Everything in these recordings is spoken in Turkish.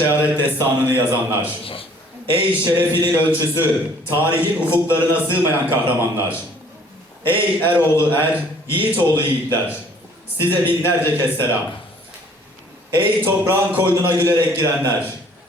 şehadet destanını yazanlar. Ey şerefinin ölçüsü, tarihin ufuklarına sığmayan kahramanlar. Ey Eroğlu er, Yiğitoğlu yiğitler. Size binlerce kez selam. Ey toprağın koynuna gülerek girenler.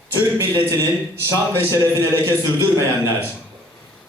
Türk milletinin şan ve şerefine leke sürdürmeyenler.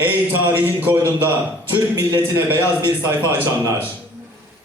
Ey tarihin koynunda Türk milletine beyaz bir sayfa açanlar.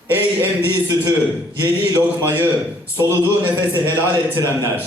Ey emdiği sütü, yediği lokmayı, soluduğu nefesi helal ettirenler.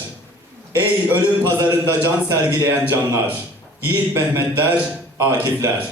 Ey ölüm pazarında can sergileyen canlar. Yiğit Mehmetler, Akifler.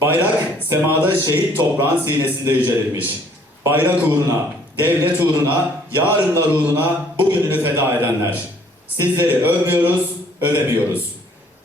Bayrak semada şehit toprağın sinesinde yücelilmiş. Bayrak uğruna, devlet uğruna, yarınlar uğruna bugününü feda edenler. Sizleri övmüyoruz, övemiyoruz.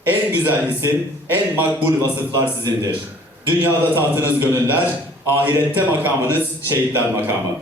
En güzel isim, en makbul vasıflar sizindir. Dünyada tahtınız gönüller, ahirette makamınız şehitler makamı.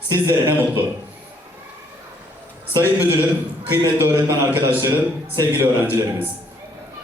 Sizlere ne mutlu. Sayın Müdürüm, kıymetli öğretmen arkadaşlarım, sevgili öğrencilerimiz.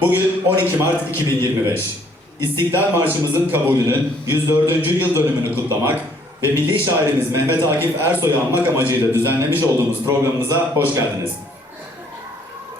Bugün 12 Mart 2025. İstiklal Marşımızın kabulünün 104. yıl dönümünü kutlamak ve milli şairimiz Mehmet Akif Ersoy'u anmak amacıyla düzenlemiş olduğumuz programımıza hoş geldiniz.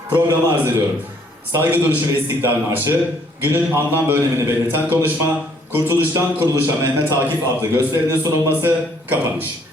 Programı arz ediyorum. Saygı duruşu ve İstiklal Marşı, günün anlam ve önemini belirten konuşma, Kurtuluştan Kuruluşa Mehmet Akif adlı gösterinin sunulması, kapanış.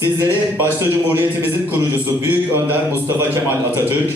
Sizleri başta Cumhuriyetimizin kurucusu Büyük Önder Mustafa Kemal Atatürk,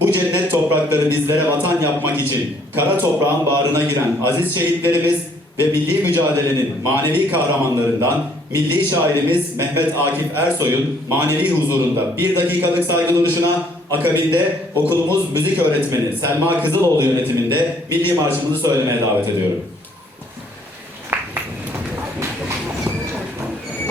bu cennet toprakları bizlere vatan yapmak için kara toprağın bağrına giren aziz şehitlerimiz ve milli mücadelenin manevi kahramanlarından milli şairimiz Mehmet Akif Ersoy'un manevi huzurunda bir dakikalık saygı duruşuna akabinde okulumuz müzik öğretmeni Selma Kızıloğlu yönetiminde milli marşımızı söylemeye davet ediyorum.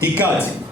Dikkat!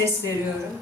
Ses veriyorum.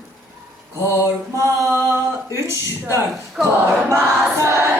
Korkma. Üç, dört. Korkma sönmez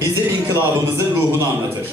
bizim inkılabımızın ruhunu anlatır.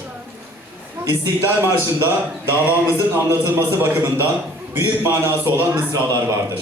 İstiklal Marşı'nda davamızın anlatılması bakımından büyük manası olan mısralar vardır.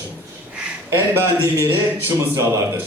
En beğendiğim yeri şu mısralardır.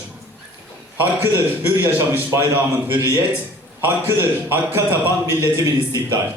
Hakkıdır hür yaşamış bayrağımın hürriyet, hakkıdır hakka tapan milletimin istiklal.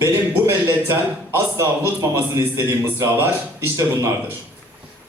Benim bu milletten asla unutmamasını istediğim mısralar işte bunlardır.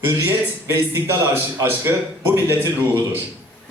Hürriyet ve istiklal aş- aşkı bu milletin ruhudur.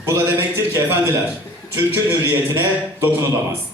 Bu da demektir ki efendiler, Türk'ün hürriyetine dokunulamaz.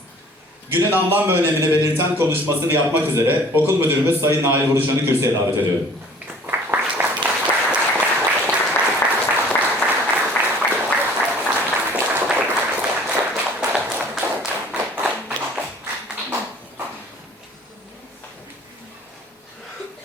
Günün anlam ve önemini belirten konuşmasını yapmak üzere okul müdürümüz Sayın Nail Vuruşan'ı kürsüye davet ediyorum.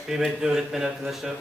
Kıymetli öğretmen arkadaşlar,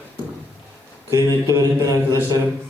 Kıymetli öğretmen arkadaşlarım,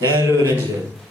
değerli öğrencilerim.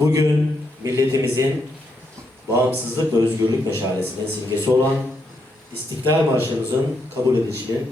Bugün milletimizin bağımsızlık ve özgürlük meşalesinin simgesi olan İstiklal Marşımızın kabul edilişinin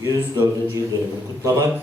104. yıl dönümünü kutlamak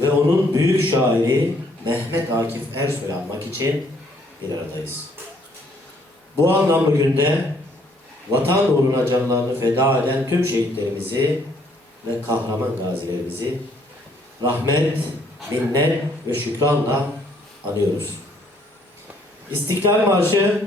ve onun büyük şairi Mehmet Akif Ersoy'u anmak için bir aradayız. Bu anlamlı günde vatan uğruna canlarını feda eden tüm şehitlerimizi ve kahraman gazilerimizi rahmet, minnet ve şükranla anıyoruz. İstiklal Marşı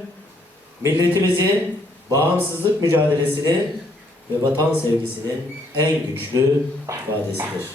milletimizin bağımsızlık mücadelesinin ve vatan sevgisinin en güçlü ifadesidir.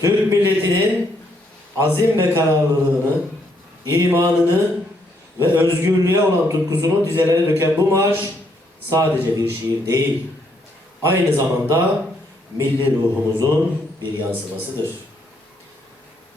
Türk milletinin azim ve kararlılığını, imanını ve özgürlüğe olan tutkusunu dizelere döken bu marş sadece bir şiir değil, aynı zamanda milli ruhumuzun bir yansımasıdır.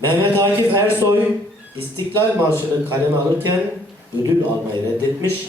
Mehmet Akif Ersoy İstiklal Marşı'nı kaleme alırken ödül almayı reddetmiş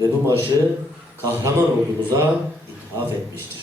ve bu marşı kahraman ordumuza ithaf etmiştir.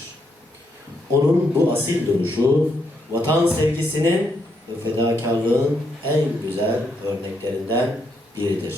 Onun bu asil duruşu vatan sevgisinin ve fedakarlığın en güzel örneklerinden biridir.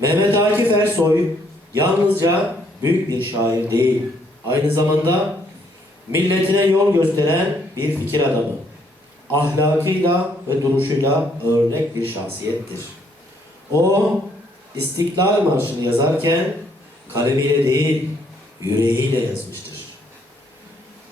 Mehmet Akif Ersoy yalnızca büyük bir şair değil, aynı zamanda milletine yol gösteren bir fikir adamı. Ahlakıyla ve duruşuyla örnek bir şahsiyettir. O İstiklal Marşı'nı yazarken kalemiyle değil, yüreğiyle yazmıştır.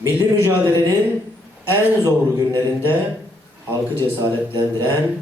Milli mücadelenin en zorlu günlerinde halkı cesaretlendiren,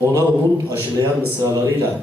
ona umut aşılayan mısralarıyla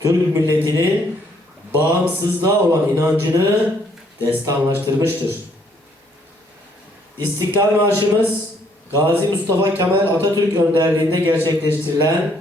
Türk milletinin bağımsızlığa olan inancını destanlaştırmıştır. İstiklal Marşımız Gazi Mustafa Kemal Atatürk önderliğinde gerçekleştirilen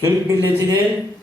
Türk milletinin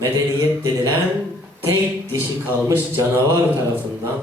medeniyet denilen tek dişi kalmış canavar tarafından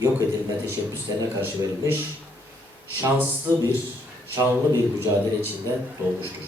yok edilme teşebbüslerine karşı verilmiş şanslı bir, şanlı bir mücadele içinde doğmuştur.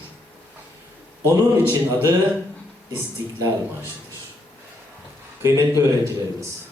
Onun için adı İstiklal Marşı'dır. Kıymetli öğrencilerimiz,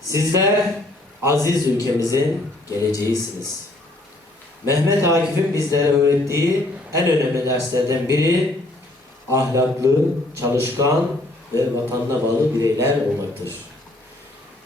sizler aziz ülkemizin geleceğisiniz. Mehmet Akif'in bizlere öğrettiği en önemli derslerden biri ahlaklı, çalışkan ve vatanına bağlı bireyler olmaktır.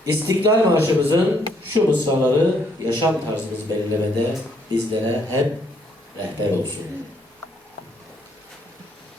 İstiklal Marşımızın şu mısraları yaşam tarzımızı belirlemede bizlere hep rehber olsun.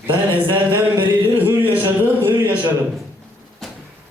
Ben ezelden beridir hür yaşadım, hür yaşarım.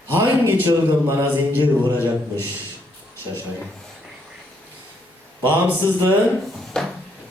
Hangi çılgın bana zincir vuracakmış şaşarım. Bağımsızlığın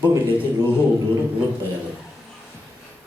bu milletin ruhu olduğunu unutmayalım.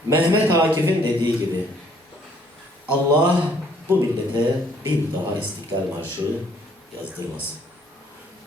Mehmet Akif'in dediği gibi Allah bu millete bir daha İstiklal Marşı yazdırmasın.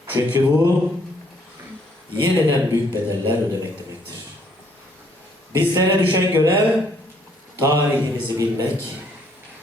Çünkü bu yeniden büyük bedeller ödemek demektir. Bizlere düşen görev tarihimizi bilmek,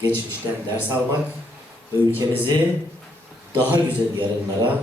geçmişten ders almak ve ülkemizi daha güzel yarınlara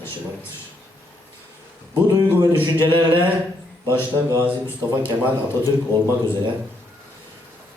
taşımaktır. Bu duygu ve düşüncelerle başta Gazi Mustafa Kemal Atatürk olmak üzere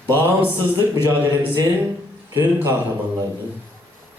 bağımsızlık mücadelemizin tüm kahramanlarını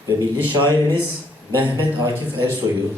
ve milli şairimiz Mehmet Akif Ersoy'u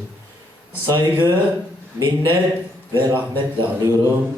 saygı, minnet ve rahmetle anıyorum.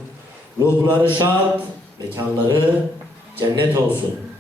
Ruhları şad, mekanları cennet olsun.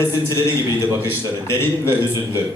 Esintileri gibiydi bakışları, derin ve hüzünlü.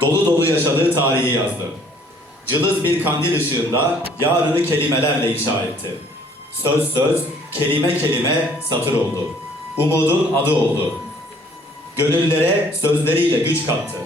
Dolu dolu yaşadığı tarihi yazdı. Cılız bir kandil ışığında yarını kelimelerle inşa etti. Söz söz, kelime kelime satır oldu. Umudun adı oldu. Gönüllere sözleriyle güç kattı.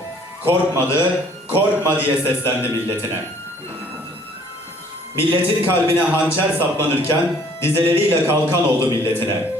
Korkmadı, korkma diye seslendi milletine. Milletin kalbine hançer saplanırken dizeleriyle kalkan oldu milletine.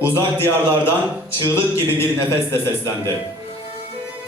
Uzak diyarlardan çığlık gibi bir nefesle seslendi.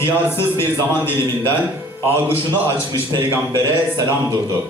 Diyarsız bir zaman diliminden ağuşunu açmış peygambere selam durdu.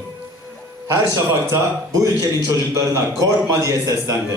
Her şafakta bu ülkenin çocuklarına korkma diye seslendi.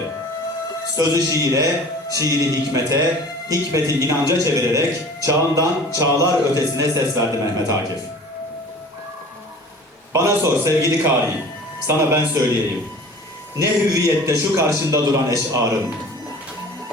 Sözü şiire, şiiri hikmete, hikmeti inanca çevirerek çağından çağlar ötesine ses verdi Mehmet Akif. Bana sor sevgili Kari, sana ben söyleyeyim. Ne hüviyette şu karşında duran eşarım.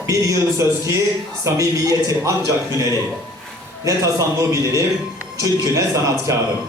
Bir yığın söz ki samimiyeti ancak hüneri. Ne tasannu bilirim çünkü ne sanatkarım.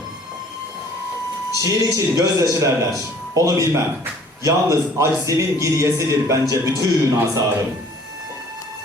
Şiir için gözyaşı derler. Onu bilmem. Yalnız aczimin giryesidir bence bütün azarım.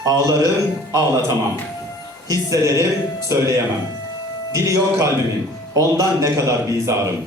Ağlarım, ağlatamam. Hissederim, söyleyemem. Dili yok kalbimin, ondan ne kadar bizarım.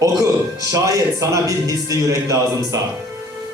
Oku, şayet sana bir hisli yürek lazımsa.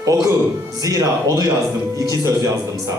Oku, zira onu yazdım, iki söz yazdımsa.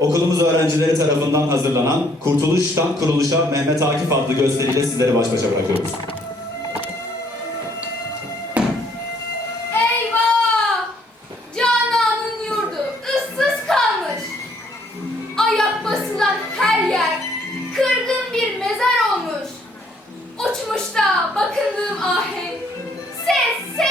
Okulumuz öğrencileri tarafından hazırlanan Kurtuluştan Kuruluşa Mehmet Akif adlı gösteriyle sizleri baş başa bırakıyoruz.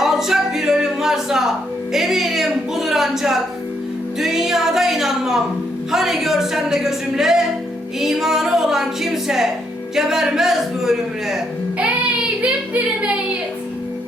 alçak bir ölüm varsa eminim budur ancak. Dünyada inanmam. Hani görsem de gözümle imanı olan kimse gebermez bu ölümle. Ey dipdiri meyit!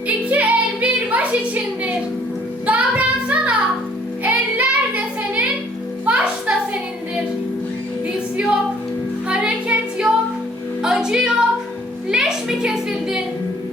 İki el bir baş içindir. Davransana! Eller de senin, baş da senindir. His yok, hareket yok, acı yok. Leş mi kesildin?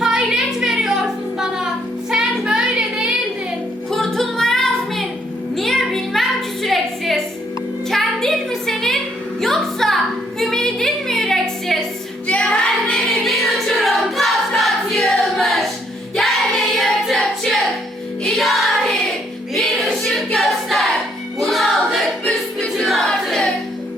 Hayret veriyorsun bana.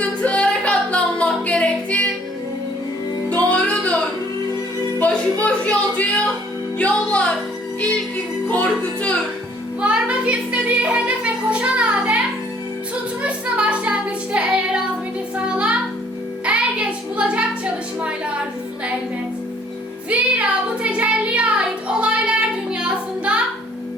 sıkıntılara katlanmak gerekti. Doğrudur. Başıboş yolcuyu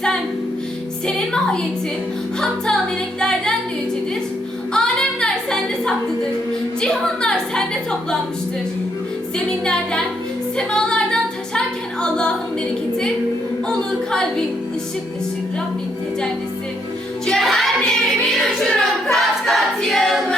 bilsen. Senin mahiyetin hatta meleklerden de yücedir. Alemler sende saklıdır. Cihanlar sende toplanmıştır. Zeminlerden, semalardan taşarken Allah'ın bereketi olur kalbin ışık ışık Rabbin tecellisi. Cehennemi bir uçurum kat kat yığılmış.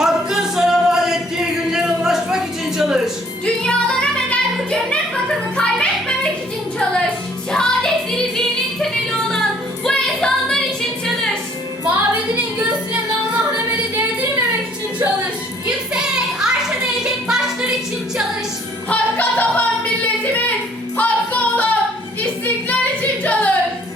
Hakkın sana vaat ettiği günlere ulaşmak için çalış. Dünyalara bedel bu cennet vatanı kaybetmemek için çalış. Şehadet dinin temeli olan bu ezanlar için çalış. Mabedinin göğsüne namahrameli değdirmemek için çalış. Yükselerek arşa değecek başlar için çalış. Hakka tapan milletimin hakkı olan istiklal için çalış.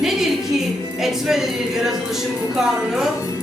Nedir ki etmelidir yaratılışın bu kanunu?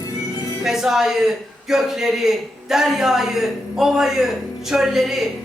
Fezayı, gökleri, deryayı, ovayı, çölleri.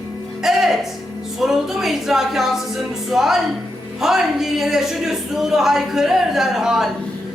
Evet, soruldu mu idraki ansızın bu sual? Hangileri şu düsturu haykırır derhal?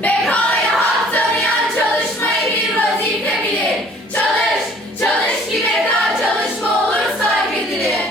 Bekayı hak tanıyan çalışmayı bir vazife bilir. Çalış, çalış ki bekar çalışma olur sarf edilir.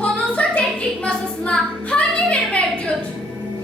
Konulsa teknik masasına hangi bir mevcut?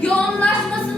Yoğunlaşmasında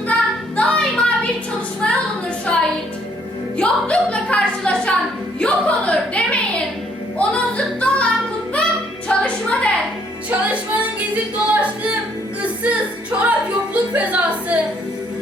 Yoklukla karşılaşan yok olur demeyin. Onun zıttı olan kutbu çalışma der. Çalışmanın gezip dolaştığı ıssız, çorak yokluk fezası.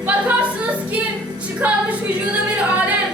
Bakarsınız ki çıkarmış vücuda bir alem.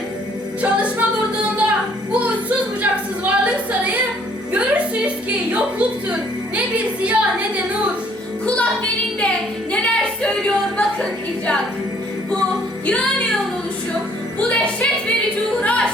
Çalışma durduğunda bu uçsuz bucaksız varlık sarayı görürsünüz ki yokluktur. Ne bir ziya ne de nur. Kulak verin de neler söylüyor bakın icrak. Bu yığın oluşum, bu dehşet verici uğraş.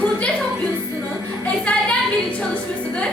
Kudret okyanusunun ezelden beri çalışmasıdır.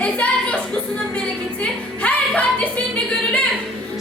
Ezel coşkusunun bereketi her kaddesinde görülür.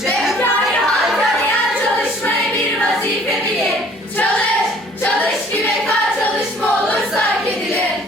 Bekayı hak tanıyan çalışmayı bir vazife bilir. Çalış, çalış ki bekar çalışma olur sarf edilir.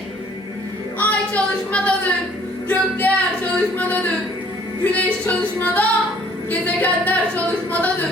Ay çalışmadadır, gökler çalışmadadır, güneş çalışmada, gezegenler çalışmadadır.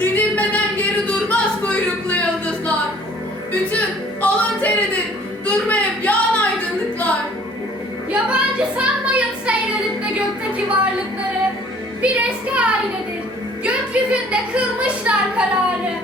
Didinmeden geri durmaz kuyruklu yıldızlar. Bütün alın teridir, durmayıp yağan aydınlıklar. Yabancı sanmayın seyredip de gökteki varlıkları. Bir eski halidir. Gökyüzünde kılmışlar kararı.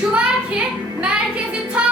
Şu var ki merkezi ta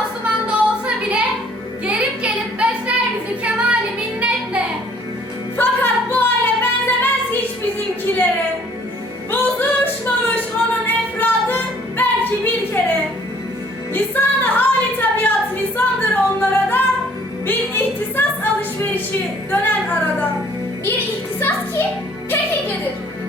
asumanda olsa bile gelip gelip besler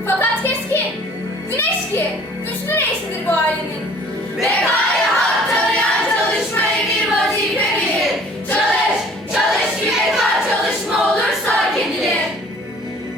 Fakat keskin. Güneş ki güçlü reisidir bu ailenin. Bekayı hak tanıyan çalışmayı bir vazife bilir. Çalış, çalış ki bekar çalışma olur sarf edilir.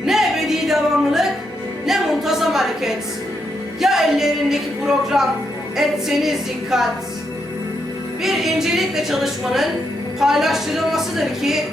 Ne ebedi devamlılık, ne muntazam hareket. Ya ellerindeki program, etseniz dikkat. Bir incelikle çalışmanın paylaştırılmasıdır ki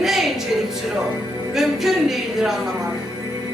ne inceliktir o. Mümkün değildir anlamak.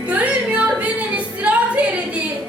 Görülmüyor birinin istirahat eylediği.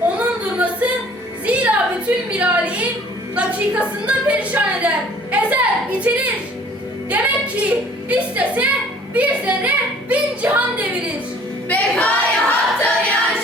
Onun durması zira bütün bir aileyi dakikasında perişan eder. Ezer, bitirir. Demek ki istese bir zerre bin cihan devirir. Bekayı hak tanıyan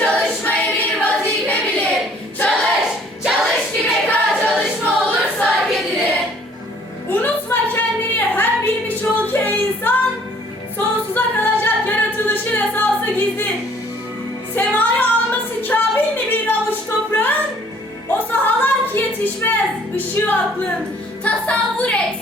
gidiyor aklım. Tasavvur et,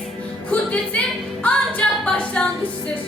kudretin ancak başlangıçtır.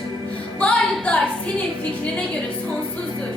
Varlıklar senin fikrine göre sonsuzdur.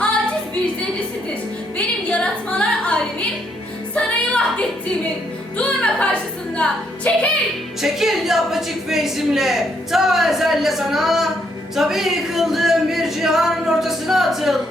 Aciz bir zerresidir benim yaratmalar alemin, sarayı vahdettiğimin. Durma karşısında, çekil! Çekil yapacık feyzimle, ta ezelle sana, tabi kıldığım bir cihanın ortasına atıl.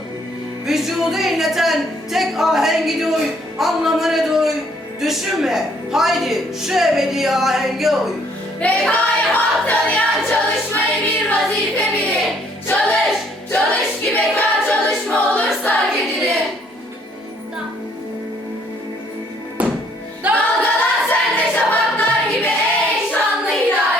Vücudu inleten tek ahengi duy, anlamını duy, Düşünme, haydi şu ebedi ahenge uy. Ve hayır halk tanıyan çalışma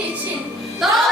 için. Daha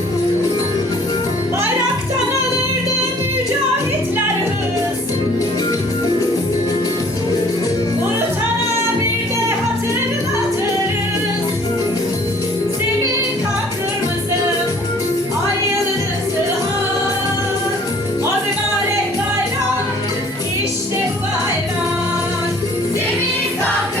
Without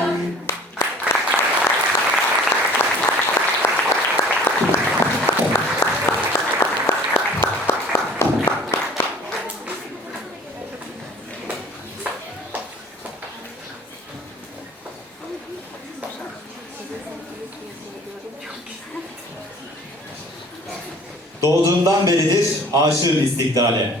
aşığım istiklale.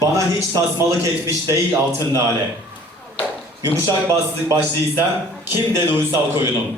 Bana hiç tasmalık etmiş değil altın lale. Yumuşak başlıysam kim dedi uysal koyunum.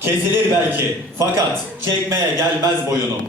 Kesilir belki fakat çekmeye gelmez boyunum.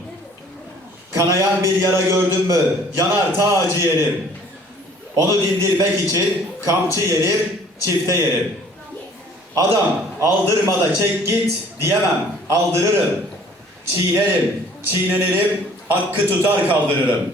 Kanayan bir yara gördün mü yanar ta ciğerim. Onu dindirmek için kamçı yerim, çifte yerim. Adam aldırma da çek git diyemem, aldırırım. Çiğnerim, çiğnenirim, hakkı tutar kaldırırım.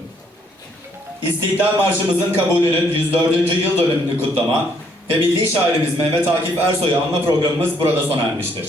İstiklal Marşımızın kabulünün 104. yıl dönümünü kutlama ve milli şairimiz Mehmet Akif Ersoy'u anma programımız burada sona ermiştir.